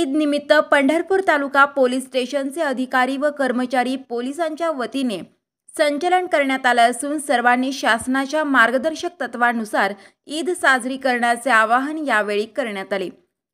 ईद निमित्त पंढरपूर तालुका पोलीस स्टेशनचे अधिकारी व कर्मचारी पोलिसांच्या वतीने संचलन करण्यात आलं असून सर्वांनी शासनाच्या मार्गदर्शक तत्वानुसार ईद साजरी करण्याचे आवाहन यावेळी करण्यात आले.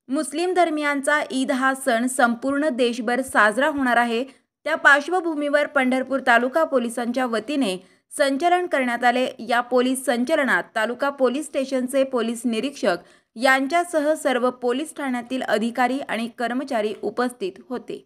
मुस्लिम धर्मियांचा ईद हा सण संपूर्ण देशभर साजरा होणार आहे. त्या पार्श्वभूमीवर पंढरपूर तालुका पोलिसांच्या वतीने संचलन करण्यात आले. या पोलीस संचलनात तालुका पोलीस स्टेशनचे पोलीस निरीक्षक यांच्यासह सर्व पोलीस ठाण्यातील अधिकारी आणि कर्मचारी उपस्थित होते.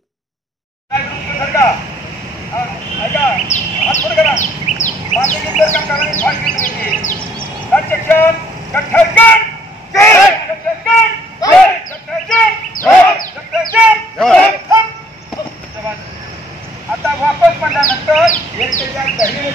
आता वापस म्हणल्यानंतर एक त्याच्या दहीने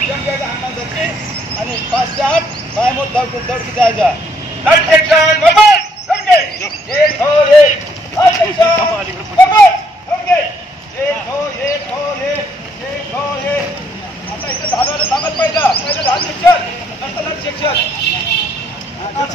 आणि पाच चार आठ दौड दौडकी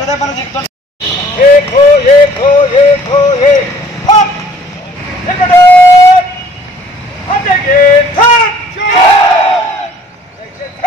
최대 빠른 직선 예코 예코 예코 예 업! 헬가드! 한대기 턴! 슛! 넥션 택!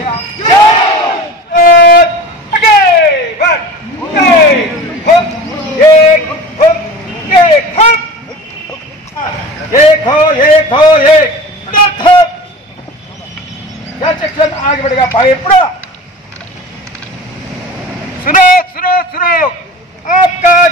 야! 야! 오케이! 반! 오케이! 헛! 예! 헛! 예! 헛! 예코 예코 예! 넛! 야! 섹션 아기 머리가 바위 뿌라!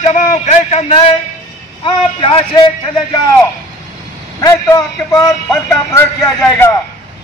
जवाब गए कम है आप यहाँ से चले जाओ। नहीं तो आपके पास फल का प्रयोग किया जाएगा।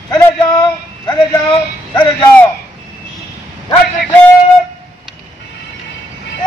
चले जाओ चले जाओ चले जाओ।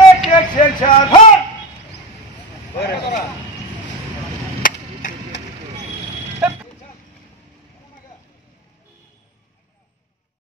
एक एक शेर शाह